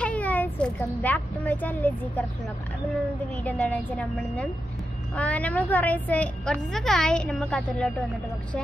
Hi guys welcome back to my channel ജിക്കർ ഫ്ലോക്ക് അപ്പം ഇന്നത്തെ വീഡിയോ എന്താണെന്ന് വെച്ചാൽ നമ്മളിന്ന് നമ്മൾ കുറേ കുറച്ച് ദിവസമൊക്കെ ആയി നമ്മൾ ഖത്തറിലോട്ട് വന്നിട്ട്. പക്ഷേ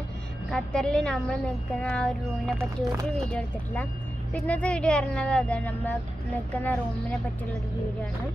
ഖത്തറിൽ നമ്മൾ നിൽക്കുന്ന ആ ഒരു റൂമിനെ പറ്റി ഒരു വീഡിയോ എടുത്തിട്ടില്ല. ഇന്നത്തെ വീഡിയോ പറയുന്നത് അതാണ്. നമ്മൾ നിൽക്കുന്ന റൂമിനെ പറ്റിയുള്ളൊരു വീഡിയോ ആണ്.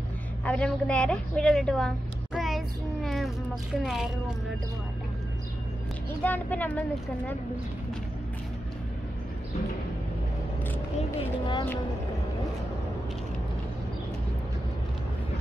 അപ്പം നമുക്ക് നേരെ വീഡിയോ വീഡിയോയിലോട്ട് പോവാം. ഗൈസ് നമുക്ക് നേരെ റൂമിലോട്ട് പോകട്ടെ ഇതാണ് ഇപ്പം നമ്മൾ നിൽക്കുന്ന ബിൽഡിംഗ് ഈ ബിൽഡിങ്ങാണ് നമ്മൾ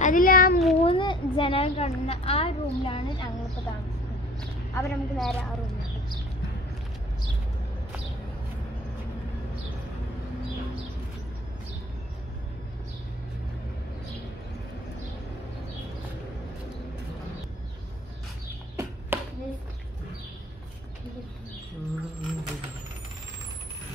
അതിൽ ആ മൂന്ന് ജനങ്ങൾ കാണുന്ന ആ റൂമിലാണ് ഞങ്ങളിപ്പോൾ താമസിക്കുന്നത്. അവർ നമുക്ക് നേരെ ആ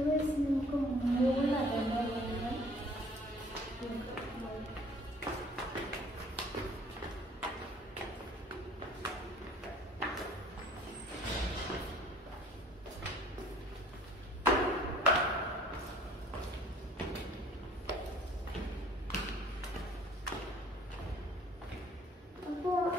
അതേ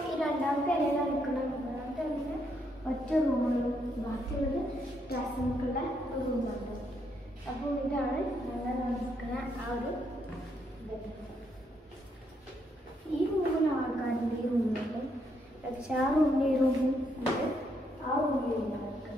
ഈ രണ്ടാമത്തെ ഇലയിലാണ് നിൽക്കുന്നത് മൂന്നാമത്തെ ഇലയിൽ ഒറ്റ റൂമുള്ളൂ ബാക്കിയുള്ളത് ക്ലാസ്സുകൾക്കുള്ള ഒരു റൂമുണ്ട് അപ്പോൾ ഇതാണ് ഞങ്ങൾ താമസിക്കുന്ന ആ ഒരു ഈ റൂമിൽ ആൾക്കാരുണ്ട് ഈ റൂമിൽ പക്ഷെ ആ റൂമിൽ ഈ ഉണ്ട്. ആ റൂമിൽ ആൾക്കാർ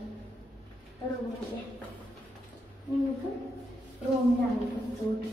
റൂമില്ലേ നിങ്ങൾക്ക് തോട്ട്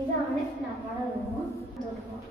ഇതാണ് നമ്മുടെ റൂം. തോട്ടുമ്പോൾ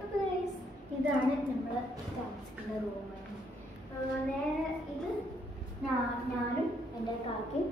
അപ്പോൾ guys, ഇതാണ് നമ്മൾ താമസിക്കുന്ന റൂം നേരെ ഇത് ഞാനും എന്റെ കാക്കയും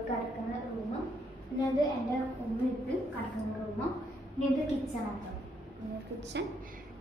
കിടക്കുന്ന റൂം പിന്നെ അത് എന്റെ ഉമ്മയിട്ട് കിടക്കുന്ന റൂം പിന്നെ ഇത് കിച്ചണാണ് കിച്ചൺ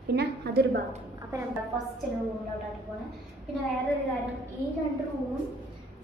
പിന്നെ അതൊരു ബാത്റൂം അപ്പം നമ്മൾ ഫസ്റ്റ് റൂമിലോട്ടാണ് പോകുന്നത് പിന്നെ വേറൊരു കാര്യം ഈ രണ്ട് റൂമും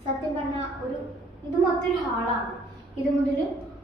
സത്യം പറഞ്ഞാൽ ഒരു ഇത് മൊത്തം ഒരു ഹാളാണ് ഇത് മുതൽ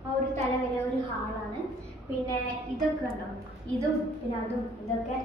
ആ ഒരു തല വരെ ഒരു ഹാളാണ് പിന്നെ ഇതൊക്കെ ഉണ്ടോ ഇതും പിന്നെ അതും ഇതൊക്കെ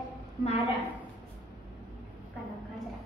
കാണിച്ചുതരാം.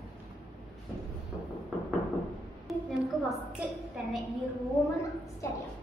നമുക്ക് ഫസ്റ്റ് തന്നെ ഈ റൂമിൽ സ്റ്റഡി ചെയ്യാം.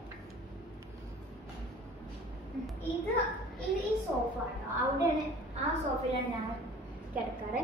ഇത് ഇത് ഈ സോഫ ആണ്. അവിടെയാണ് ആ സോഫയിലാണ് ഞാൻ കിടക്കാറ്.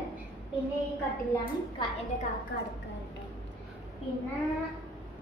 പിന്നെ ഈ കട്ടിലാണ് എന്റെ കാക്ക അടുക്കാറുണ്ട്. പിന്നെ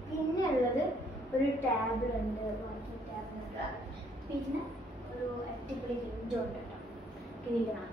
പിന്നെ ഉള്ളത് ഒരു ടേബിൾ ഉണ്ട്. ബാക്കി ടേബിൾ ഉണ്ട്. പിന്നെ ഒരു അടിപൊളി വിൻഡോ ഉണ്ട് കേട്ടോ. ക്ലീനാണ്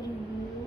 ഒരു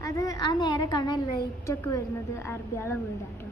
അത് ആ നേരെ കാണാൻ ലൈറ്റ് ഒക്കെ വരുന്നത് അറബിയാളെ വീടാട്ടോ.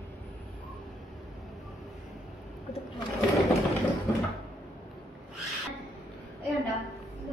കണ്ടോ? ഇത്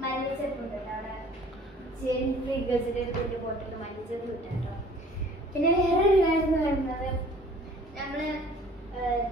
മല്ലിച്ചപ്പ് ഉണ്ട് അവിടെ. പിന്നെ വേറൊരു കാര്യം എന്ന് പറയുന്നത് നമ്മൾ ഏഹ്,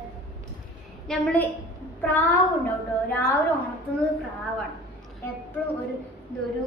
നമ്മൾ പ്രാവ് ഉണ്ടാവും രാവിലെ ഉണർത്തുന്നത് പ്രാവാണ്. എപ്പോഴും ഒരു ഇതൊരു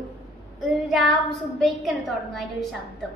ഒരു രാവ് സുബൈക്കനെ തുടങ്ങും അതിന്റെ ഒരു ശബ്ദം.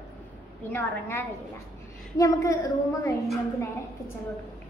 പിന്നെ ഉറങ്ങാൻ ഇനി നമുക്ക് റൂം കഴിഞ്ഞ് നമുക്ക് നേരെ കിച്ചണിലോട്ട് പോകാം.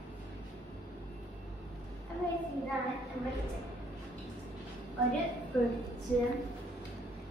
അപ്പോൾ ഇതാണ് നമ്മുടെ കിച്ചൺ ഒരു ഫ്രിഡ്ജ്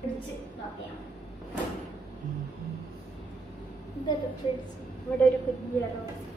ഫ്രിഡ്ജ് നോക്കിയാൽ ഇതൊരു ഫ്രിഡ്ജ് ഇവിടെ ഒരു കുഞ്ഞു റോസ്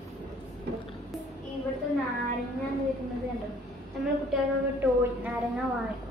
ഇവിടുത്തെ നാരങ്ങ എന്ന് വരുന്നത് കണ്ടോ? നമ്മൾ കുട്ടികൾക്ക് ടോയ് നാരങ്ങ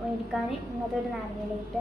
മേടിക്കാൻ ഇങ്ങനത്തെ ഒരു നാരങ്ങ ഇട്ട്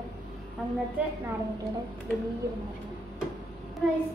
അങ്ങനത്തെ നാരങ്ങയുടെ വലിയൊരു നാരങ്ങ.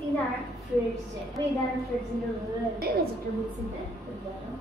ഇതാണ് ഫ്രിഡ്ജ് അപ്പോൾ ഇതാണ് ഫ്രിഡ്ജിന്റെ ഉള്ളത് വെജിറ്റബിൾസിന്റെ ഉപകാരം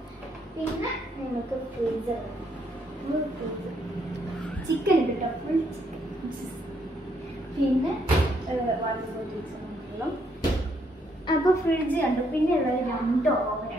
പിന്നെ നിങ്ങൾക്ക് ഫ്രീസർ ചിക്കൻ കേട്ടോ ഫുൾ ചിക്കൻ പിന്നെ വാട്ടർ ബോട്ടിൽസ് അപ്പോൾ ഫ്രിഡ്ജ് കണ്ടു. പിന്നെ ഉള്ളത് രണ്ട് ഓവനാണ്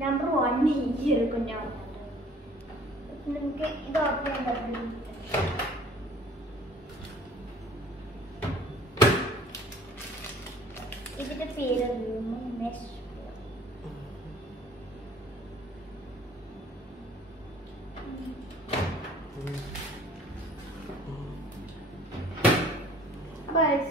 നമ്പർ വൺ ഈ എടുക്കും ഞാൻ നമുക്ക് ഇത് പറ്റും ഇതിന്റെ പേര് മെഷ്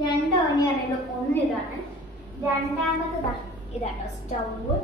രണ്ട് ഓവൻ ഒന്ന് ഇതാണ് രണ്ടാമത് ദാ ഇതാട്ടോ സ്റ്റൗവ്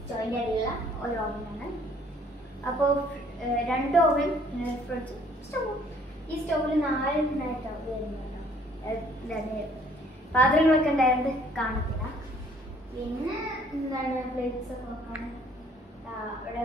സ്റ്റൗവിന്റെ ഉള്ള ഒരു ഓവനാണ് അപ്പോൾ രണ്ട് ഓവൻ ഫ്രിഡ്ജ് സ്റ്റൗവ് ഈ സ്റ്റൗവിൽ നാല് സ്റ്റൗ വരുന്നുണ്ടോ. പാത്രങ്ങളൊക്കെ ഉണ്ടായത് കാണത്തില്ല. പിന്നെ എന്താണ് പ്ലേറ്റ്സ് ഒക്കെ നോക്കാൻ ഇവിടെ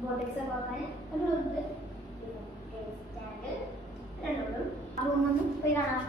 ബോട്ടിൽസ് ഒക്കെ നോക്കാൻ ഒരു ഉണ്ട് സ്റ്റാൻഡ് രണ്ടോടും റൂമൊന്നും പോയി കാണാം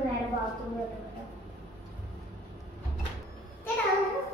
നേരെ ബാത്റൂമിലൊക്കെ കേട്ടോ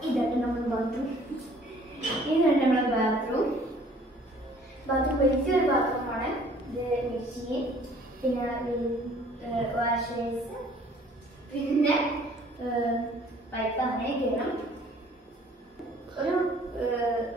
ഇതാണ് നമ്മുടെ ബാത്റൂം ഇതാണ് നമ്മുടെ ബാത്റൂം ബാത്റൂം വലിയൊരു ബാത്റൂമാണ് ഇത് മെഷീൻ പിന്നെ വാഷ് ബേസ് പിന്നെ പൈപ്പ് അങ്ങനെയൊക്കെയാണ് ഒരു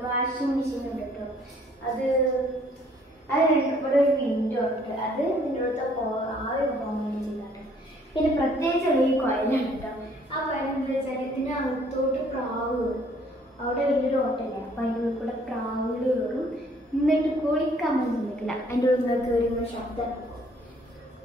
വാഷിംഗ് മെഷീൻ ഉണ്ട് കേട്ടോ. അത് അത് ഇവിടെ ഒരു വിൻഡോ ഉണ്ട്. അത് ഇതിന്റെ അടുത്ത് ആവി പോകാൻ വേണ്ടി ചെയ്താണ് പിന്നെ പ്രത്യേകിച്ച് ഒരു കൊയലാണ് കേട്ടോ. ആ കൊയൽ എന്താ വെച്ചാൽ ഇതിന് അകത്തോട്ട് പ്രാവ് കയറും അവിടെ വലിയൊരു ഓട്ടല്ലേ അപ്പം അതിന്റെ കൂടെ പ്രാവുകൾ കയറും എന്നിട്ട് കുളിക്കാൻ വേണ്ടി നിൽക്കില്ല അതിന്റെ ഉള്ളിൽ കയറി ശബ്ദം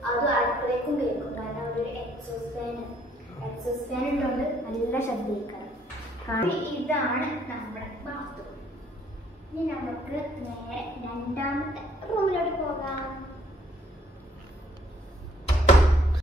അത് അടുക്കളേക്കും കേൾക്കും. കാരണം അവിടെ ഒരു എക്സോസ് ഫാൻ എക്സോസ് ഫാൻ ഉള്ളതുകൊണ്ട് നല്ല ശബ്ദം ഇതാണ് നമ്മുടെ ബാത്റൂം ഇനി നമുക്ക് നേരെ രണ്ടാമത്തെ റൂമിലോട്ട് പോകാം.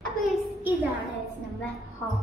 അപ്പൊ ഇതാണ് നമ്മുടെ ഹാൾ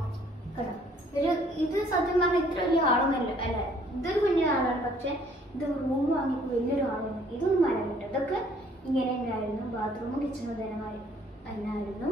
ഒരു ഇത് സത്യം പറഞ്ഞാൽ ഇത്ര വലിയ ഹാളൊന്നുമല്ല അല്ല ഇതൊരു വലിയ ഹാളാണ് പക്ഷെ ഇത് റൂം വാങ്ങിയപ്പോൾ വലിയൊരു ഹാളാണ് ഇതൊന്നും മരം കിട്ടും. ഇതൊക്കെ ഇങ്ങനെ ഉണ്ടായിരുന്നു. ബാത്റൂമും കിച്ചണും തന്നെ തന്നെയായിരുന്നു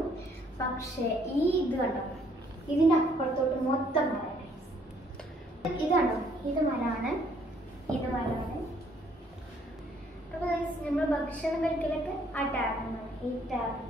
പക്ഷേ ഈ ഇത് കണ്ടോ? ഇതിന്റെ അപ്പുറത്തോട്ട് മൊത്തം മരം ഇത് കണ്ടോ? ഇത് മരമാണ് ഇത് മരമാണ് അപ്പോൾ നമ്മൾ ഭക്ഷണം കഴിക്കലൊക്കെ ആ ടാബിൽ ഈ ടാബിൽ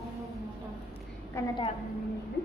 നിന്ന്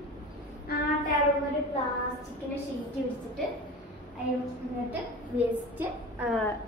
ആ ടാബിൽ ഒരു പ്ലാസ്റ്റിക്കിന്റെ ഷീറ്റ് വിരിച്ചിട്ട് അതിൽ വേസ്റ്റ്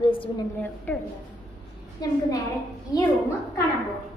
വേസ്റ്റ് പിന്നെ വരിക നമുക്ക് നേരെ ഈ റൂം കാണാൻ പോകാം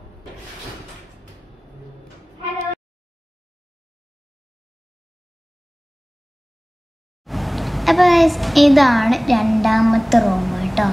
അപ്പോൾ ഇതാണ് രണ്ടാമത്തെ റൂം കേട്ടോ.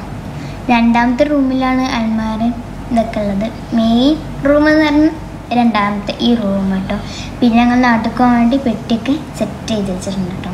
രണ്ടാമത്തെ റൂമിലാണ് അൽമാര ഇതൊക്കെ ഉള്ളത്. മെയിൻ റൂം എന്ന് പറഞ്ഞാൽ രണ്ടാമത്തെ ഈ റൂം കേട്ടോ. പിന്നെ ഞങ്ങൾ നാട്ടിൽ പോകാൻ വേണ്ടി പെട്ടിയൊക്കെ സെറ്റ് ചെയ്ത് വെച്ചിട്ടുണ്ട് കേട്ടോ.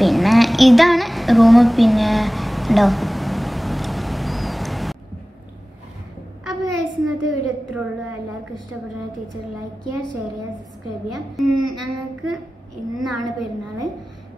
പിന്നെ ഇതാണ് റൂം പിന്നെ ഉണ്ടോ? അപ്പോൾ ഗൈസ് ഇന്നത്തെ വീഡിയോ ഇത്ര ഉള്ളൂ. എല്ലാവർക്കും ഇഷ്ടപ്പെടുന്ന ടീച്ചർ ലൈക്ക് ചെയ്യുക ഷെയർ ചെയ്യുക സബ്സ്ക്രൈബ് ചെയ്യുക. ഞങ്ങൾക്ക് ഇന്നാണ് പെരുന്നാൾ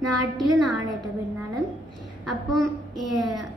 നാട്ടിൽ നാളെ കേട്ടോ പെരുന്നാൾ അപ്പം വേറെ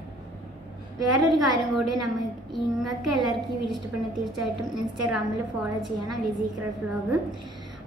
വേറൊരു കാര്യം കൂടി നമ്മൾ നിങ്ങൾക്ക് എല്ലാവർക്കും ഈ വീഡിയോ ഇഷ്ടപ്പെടുന്ന തീർച്ചയായിട്ടും ഇൻസ്റ്റാഗ്രാമിൽ ഫോളോ ചെയ്യണം ലിജി ക്രഡ് വ്ലോഗ്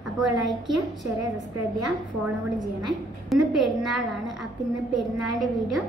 അപ്പോൾ ലൈക്ക് ചെയ്യുക ഷെയർ സബ്സ്ക്രൈബ് ചെയ്യുക ഫോളോ കൂടി ചെയ്യണേ. ഇന്ന് പെരുന്നാളാണ്. അപ്പം ഇന്ന് പെരുന്നാളിന്റെ വീഡിയോ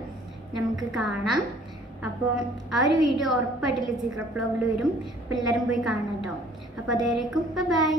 നമുക്ക് കാണാം. അപ്പോൾ ആ ഒരു വീഡിയോ ഉറപ്പായിട്ട് ലിജി ക്രഡ് വ്ലോഗിൽ വരും. അപ്പോൾ എല്ലാവരും പോയി കാണണം കേട്ടോ അപ്പോൾ അതായിരിക്കും ബൈ